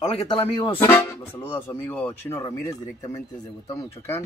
Hola, ¿qué tal amigos? Los saluda su amigo Chino Ramírez directamente desde Huetamo, Michoacán.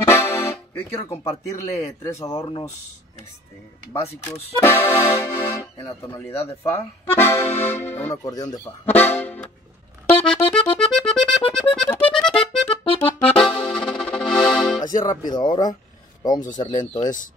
Hoy quiero compartirle tres adornos este, básicos en la tonalidad de Fa, en un acordeón de Fa. Así rápido, ahora lo vamos a hacer lento, es...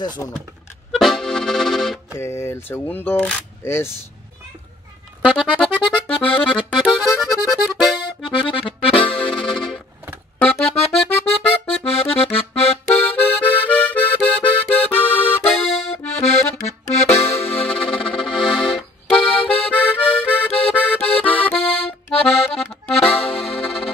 Es uno. El segundo es...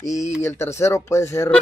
Y el tercero puede ser...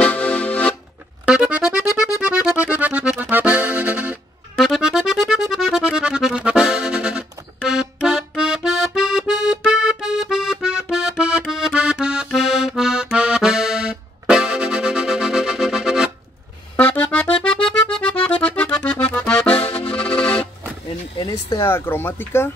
En, esta cromática,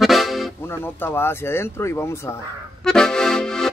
una nota va hacia adentro y vamos a...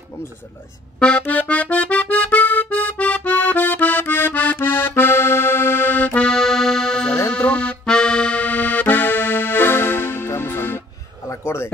Vamos a hacerla así. Hacia adentro. Al, acorde.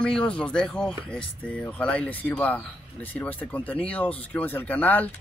Amigos, los dejo. Este, ojalá y les sirva, les sirva este contenido. Suscríbanse al canal.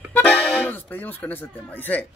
Y nos despedimos con este tema. Dice.